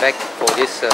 back for this uh,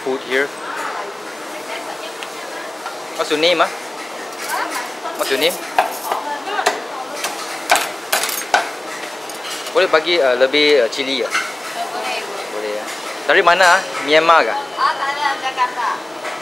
food here. What's your name, ah? What's your name? Boleh bagi uh, lebih uh, cili ya? Boleh. Boleh ya. Dari mana? ah? Myanmar kah? Ah, ada Jakarta.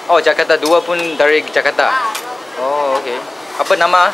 Oh, Jakarta. Dua pun dari Jakarta. Ah, Oh, okay. Apa nama?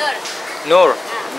Nur. Nur.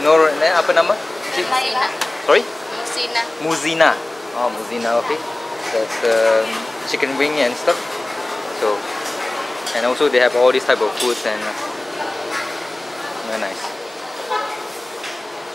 Nur, eh, apa nama? Musina. Sorry? Musina. Muzina. Oh, Muzina, okay. That's um, chicken wing and stuff. So, and also they have all these type of foods and uh, very nice.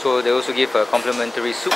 So they also give a complimentary soup.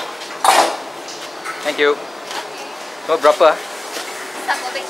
Thank you. Oh, berapa? ah? Tak kopi.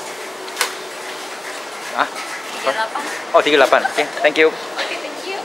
Tiga lapan. Oh, 38. Okay, thank you. Okay, thank you.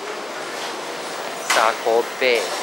Sakope.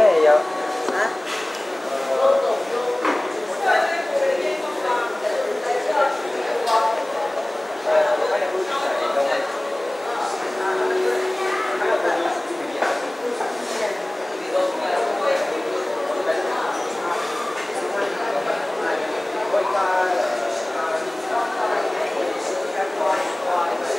我也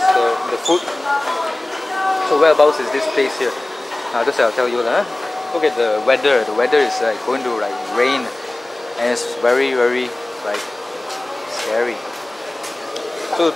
That's the, the food. So whereabouts is this place here? Uh, just I'll tell you lah. Look at the weather. The weather is like going to like rain, and it's very very like scary. So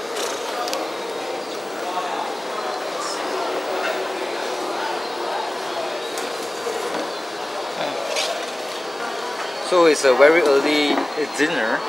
So it's a very early dinner.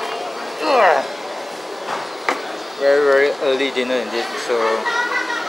Very very early dinner indeed. So,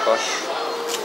gosh,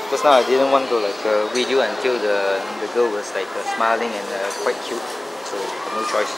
just now I didn't want to like uh, video until the the girl was like uh, smiling and uh, quite cute. So no choice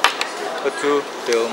but to film.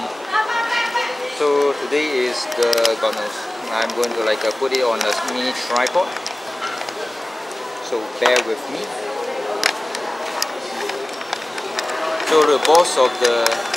So today is the God knows. I'm going to like uh, put it on a mini tripod. So bear with me. So the boss of the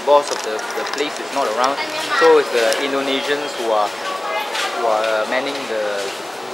the boss of the, the place is not around. So it's the Indonesians who are who are uh, manning the,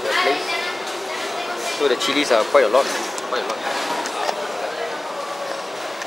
the place. So the chilies are quite a lot, quite a lot.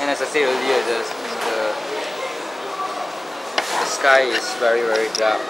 And as I said earlier, the the, the sky is very very dark.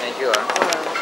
Thank you. Ah. "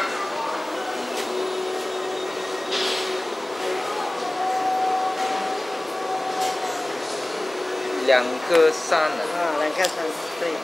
两颗山啊。啊，两个三对，有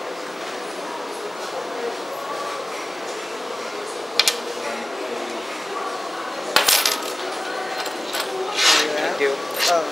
Thank you. 嗯，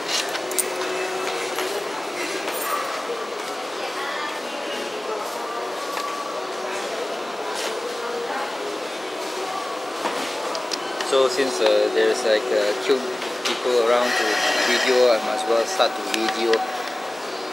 So since uh, there's like uh, cute people around to video, I might as well start to video.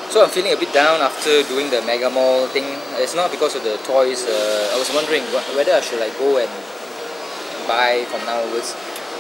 so I'm feeling a bit down after doing the Mega Mall thing. It's not because of the toys. Uh, I was wondering wh- whether I should like go and buy from now onwards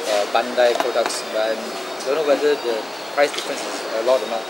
uh, Bandai products, but I don't know whether the price difference is a lot or not.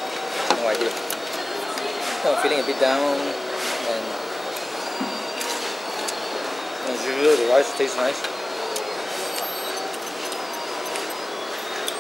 No idea. So I'm feeling a bit down, and as usual, the rice tastes nice.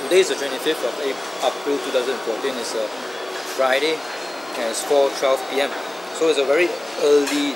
Today is the 25th of Ap- April 2014. It's a Friday and it's 4:12 p.m. So it's a very early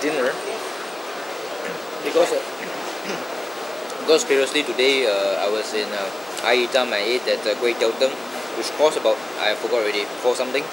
dinner because uh, because previously today uh, I was in uh, Air Itam. I ate at uh, Kway Teow Tem, which cost about I forgot already four something.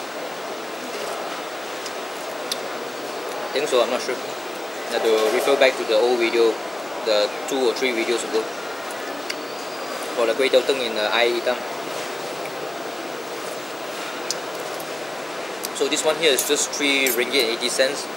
I think so. I'm not sure. I have to refer back to the old video, the two or three videos ago. For the Kway Teow Teng in uh, Ai So this one here is just 3 ringgit 80 cents.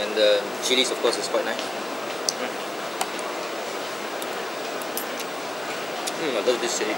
And the chilies of course is quite nice. Mm, I love this chili.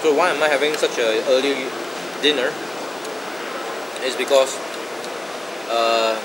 So why am I having such a early dinner? Is because uh,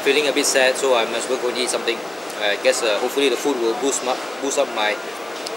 feeling a bit sad, so I must well go eat something. I guess uh, hopefully the food will boost my, boost up my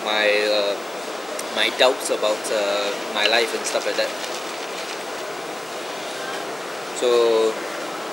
my uh, my doubts about uh, my life and stuff like that. So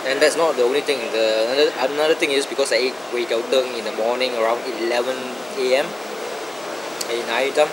and that's not the only thing. The another, another thing is because I ate Kway Teow in the morning around 11 a.m. in Air Itam.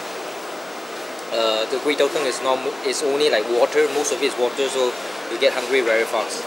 Uh, the Kway Teow is is only like water. Most of it is water, so you get hungry very fast.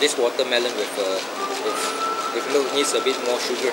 This watermelon with uh, with, with milk needs a bit more sugar.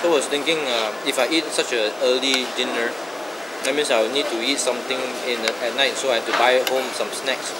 So I was thinking uh, if I eat such an early dinner, that means I will need to eat something in the, at night. So I have to buy home some snacks.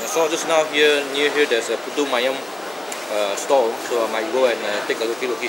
I saw just now here near here there's a putu mayam uh, stall, so I might go and uh, take a looky looky.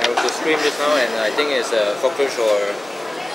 I was to stream just now and I think it's a cockroach or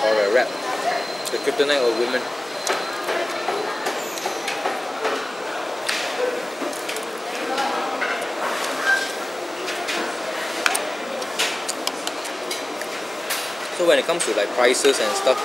or a rat. The kryptonite of women. So when it comes to like prices and stuff,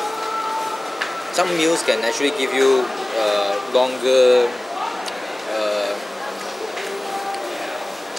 some meals can actually give you uh, longer uh,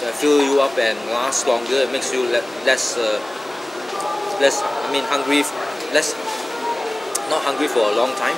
uh, fill you up and last longer. It makes you le- less, uh, less. I mean, hungry, less, not hungry for a long time.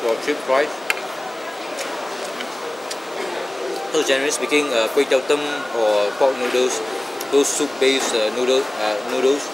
For cheap price. So generally speaking, uh, kway or pork noodles, those soup-based uh, noodle uh, noodles,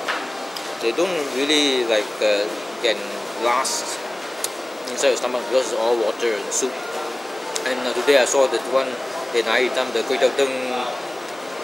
they don't really like uh, can last inside your stomach because it's all water and soup. And uh, today I saw that one in Air Itam, the kway teow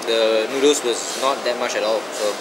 the noodles was not that much at all. So,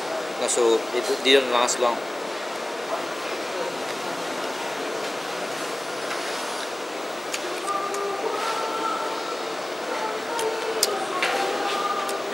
so it didn't last long.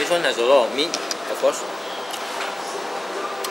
This one has a lot of meat, of course.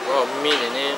A lot of meat in it.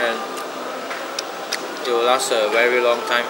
And it will last a very long time.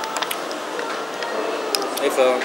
If uh,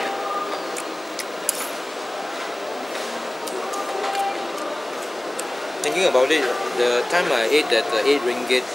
thinking about it, the time I ate that uh, 8 ringgit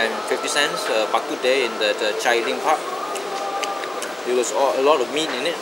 and 50 cents uh, kut in that uh, Chai Leng Park, there was all, a lot of meat in it.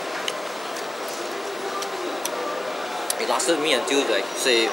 It lasted me until like say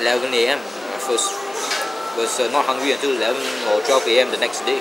11 a.m. I first was uh, not hungry until 11 or 12 a.m. the next day.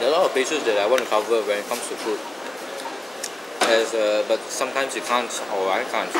There are a lot of places that I want to cover when it comes to food. As, uh, but sometimes you can't, or I can't.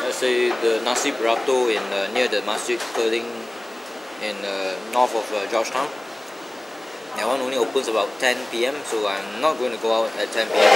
Let's say the nasi berato in uh, near the Masjid Perling in uh, north of uh, Georgetown. That one only opens about 10 p.m. So I'm not going to go out at 10 p.m.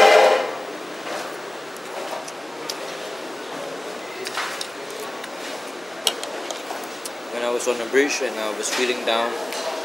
When I was on the bridge and I was feeling down,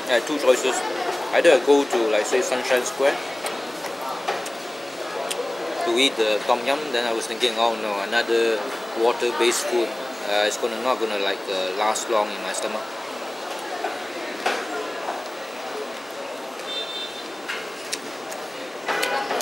I had two choices. Either I go to like say Sunshine Square to eat the tom yum. Then I was thinking, oh no, another water-based food. Uh, it's gonna not gonna like uh, last long in my stomach.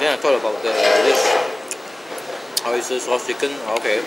Then I thought about the uh, this oyster sauce chicken. Ah, okay.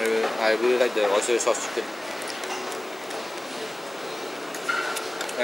I really, I really like the oyster sauce chicken.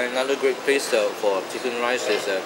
And another great place uh, for chicken rice is uh,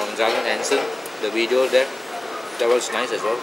on Jalan Anson. The video there, that was nice as well.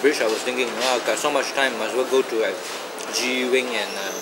Bridge, I was thinking, oh, I've got so much time, might as well go to like G Wing and uh,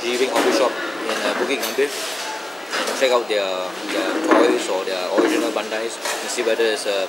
G Wing Hobby Shop in uh, Bukit Gambir and check out their their toys or their original Bandais and see whether it's uh,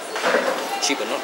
cheap or not.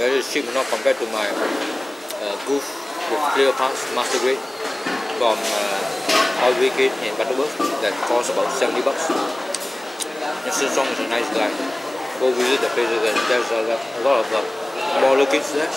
Whether it's cheap or not compared to my uh, Gouf with clear parts, master grade from uh, All Wicked in Butterworth that costs about 70 bucks. And Shin Song is a nice guy. Go visit the place again. There's a, lot- a lot of uh, smaller kids there.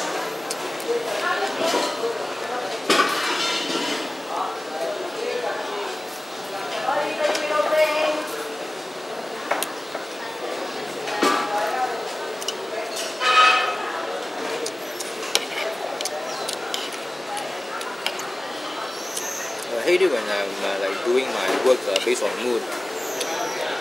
It when I'm uh, like doing my work uh, based on mood.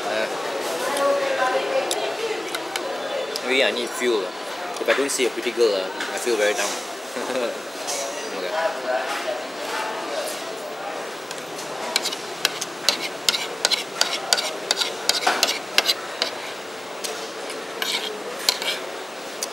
Uh, maybe I need fuel. If I don't see a pretty girl, uh, I feel very down. okay.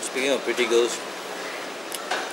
Speaking of pretty girls,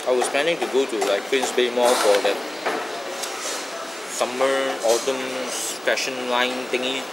I was planning to go to like Queens Bay Mall for that summer autumn fashion line thingy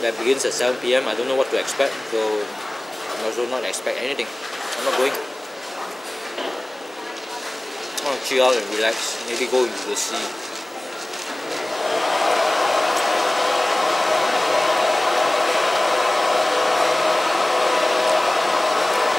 that begins at 7 p.m. I don't know what to expect, so I'm also not expect anything. I'm not going. I want to chill out and relax. Maybe go into the sea.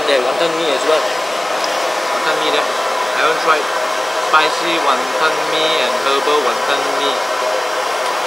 There, wonton mee as well. Wonton mee there. I haven't tried spicy wonton mee and herbal wonton mee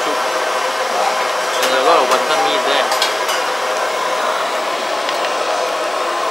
soup. There's a lot of wonton mee there.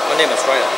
One day must try that.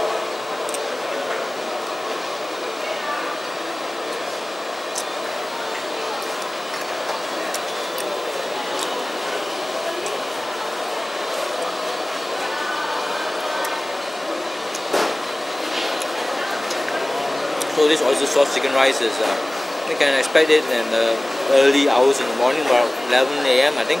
So this oyster sauce chicken rice is uh, you can expect it in the early hours in the morning, about 11 a.m. I think.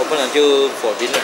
Open until for dinner.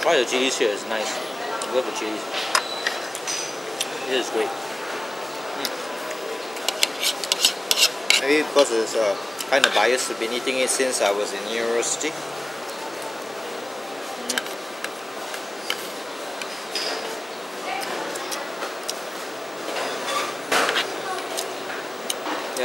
Try the chilies here, it's nice. I love the chilies. This is great. Mm. Maybe because it's uh, kind of biased, I've been eating it since I was in university.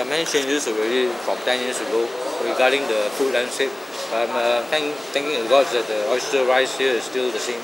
Are many changes already from 10 years ago regarding the food landscape. I'm uh, thank, thanking gods that the oyster rice here is still the same.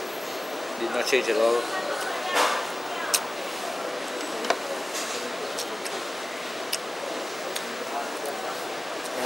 Did not change at all.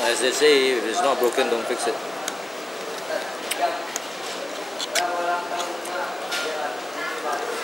As they say, if it's not broken, don't fix it.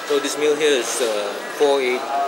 So this meal here is uh, 4 8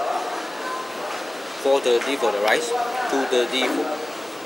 4.30 for the rice, 2.30 for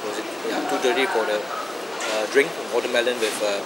was it? Yeah, 2.30 for the uh, drink, watermelon with, uh,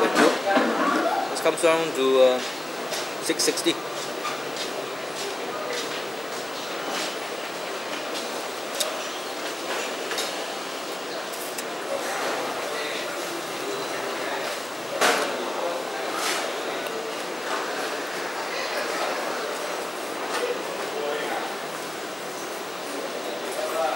with, milk. This comes down to uh, 6.60.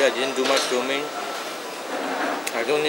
I didn't do much filming. I don't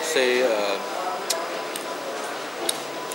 to say uh,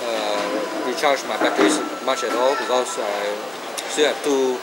uh, recharge my batteries much at all because I still have two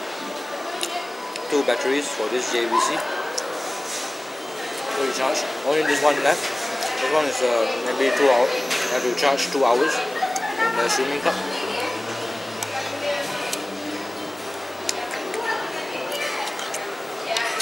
two batteries for this JVC to recharge. Only this one left. This one is uh, maybe two hours. I have to charge two hours in the swimming club.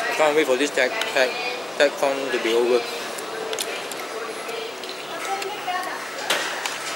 I can't wait for this tech tag tag tagcon to be over.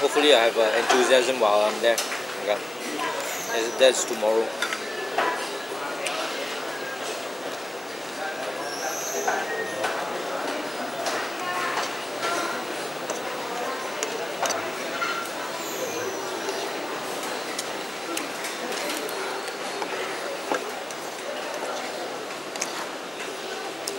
Hopefully I have uh, enthusiasm while I'm there. Okay. That's, that's tomorrow.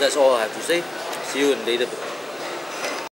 That's all I have to say. See you in later